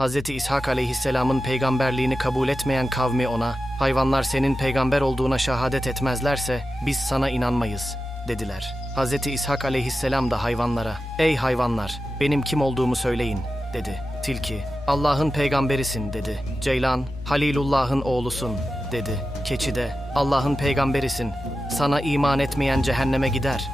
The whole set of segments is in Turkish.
Hz. İshak aleyhisselamın peygamberliğini kabul etmeyen kavmi ona, hayvanlar senin peygamber olduğuna şehadet etmezlerse biz sana inanmayız, dediler. Hz. İshak aleyhisselam da hayvanlara, ey hayvanlar, benim kim olduğumu söyleyin, dedi. Tilki, Allah'ın peygamberisin, dedi. Ceylan, Halilullah'ın oğlusun, dedi. Keçi de, Allah'ın peygamberisin, sana iman etmeyen cehenneme gider,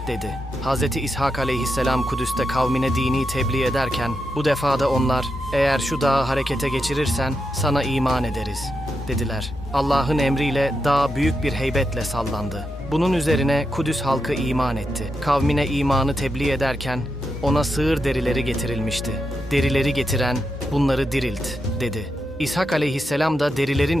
dedi. Hz. İshak aleyhisselam Kudüs'te kavmine dini tebliğ ederken bu defa da onlar eğer şu dağı harekete geçirirsen sana iman ederiz dediler. Allah'ın emriyle dağ büyük bir heybetle sallandı. Bunun üzerine Kudüs halkı iman etti. Kavmine imanı tebliğ ederken ona sığır derileri getirilmişti. Derileri getiren bunları dirilt dedi. İshak aleyhisselam da derilerin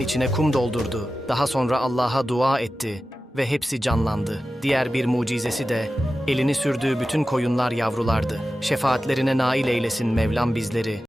içine kum doldurdu. Daha sonra Allah'a dua etti ve hepsi canlandı. Diğer bir mucizesi de elini sürdüğü bütün koyunlar yavrulardı. Şefaatlerine nail eylesin Mevlam bizleri.